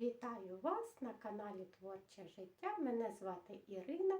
Вітаю вас на каналі Творче життя. Мене звати Ірина.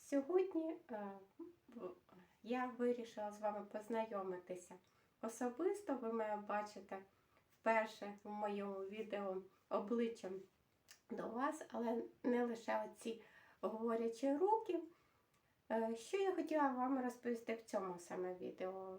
Сьогодні е, я вирішила з вами познайомитися особисто. Ви мене бачите вперше в моєму відео обличчям до вас, але не лише ці говорячі руки. Е, Що я хотіла вам розповісти в цьому саме відео?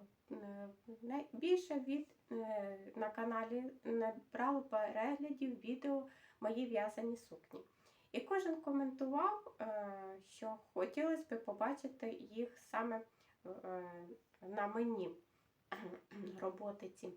Найбільше від е, на каналі набрало переглядів відео мої в'язані сукні. І кожен коментував, е, що хотілося б побачити їх саме е, на мені роботи ці.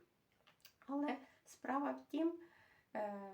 Але справа в тім,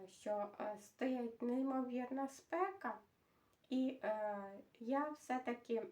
що стоїть неймовірна спека, і я все-таки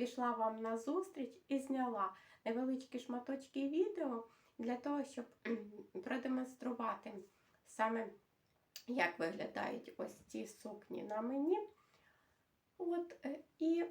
пішла вам на зустріч і зняла невеличкі шматочки відео для того, щоб продемонструвати саме, як виглядають ось ці сукні на мені. От, е, і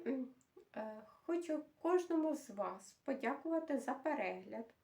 е, хочу кожному з вас подякувати за перегляд.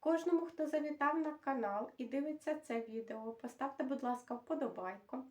Кожному, хто завітав на канал і дивиться це відео, поставте, будь ласка, вподобайку.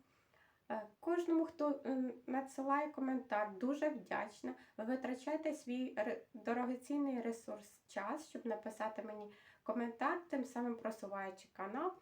Е, Кожному, хто надсилає коментар, дуже вдячна. Ви витрачаєте свій дорогоцінний ресурс час, щоб написати мені коментар, тим самим просуваючи канал.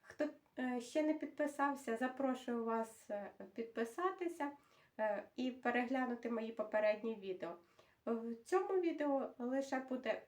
Хто е, ще не підписався, запрошую вас е, підписатися і переглянути мої попередні відео. В цьому відео лише буде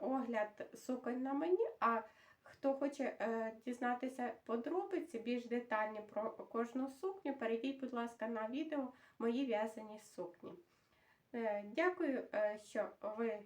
огляд суконь на мені, а хто хоче е, дізнатися подробиці більш детальні про кожну сукню, перейдіть, будь ласка, на відео мої в'язані сукні. Е, Дякую, е, що ви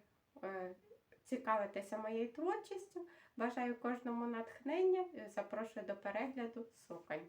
цікавитеся моєю творчістю. Бажаю кожному натхнення. Запрошую до перегляду суконь.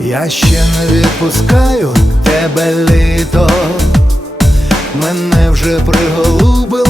Я ще не відпускаю тебе літо, мене вже приголубила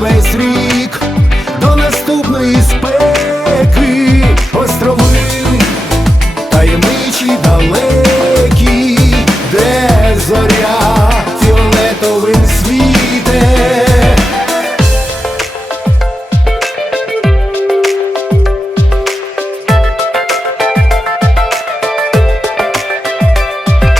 весь рік до наступної спеки острови таємничі далекі, де зоря фіолетовим світе.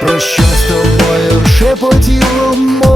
Про що з тобою шепотіло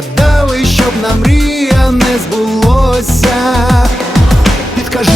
жадали, щоб нам мрія не збулося. Підкажи,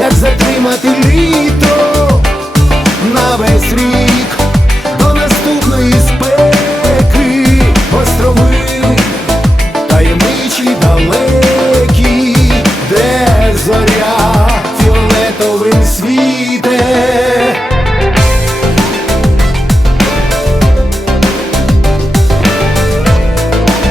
як затримати літо на весь рік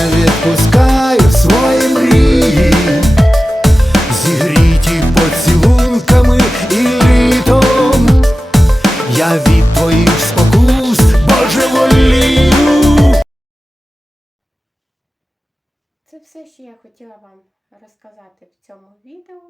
не відпускаю свої мрії, зігріті поцілунками і літом. Я від твоїх спокус божеволію. Це все, що я хотіла вам розказати в цьому відео.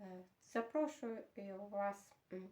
Е, Запрошую е, вас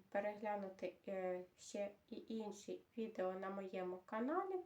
переглянути е, ще і інші відео на моєму каналі.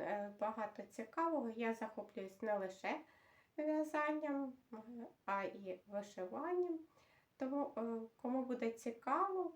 Е, Багато цікавого. Я захоплююсь не лише в'язанням, е, а і вишиванням. Тому, е, кому буде цікаво,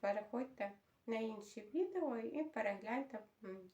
переходьте на інші відео і перегляньте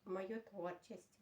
мою творчість.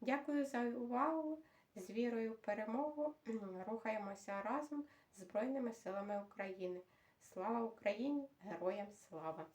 Дякую за увагу. З вірою в перемогу рухаємося разом з Збройними силами України. Слава Україні! Героям слава!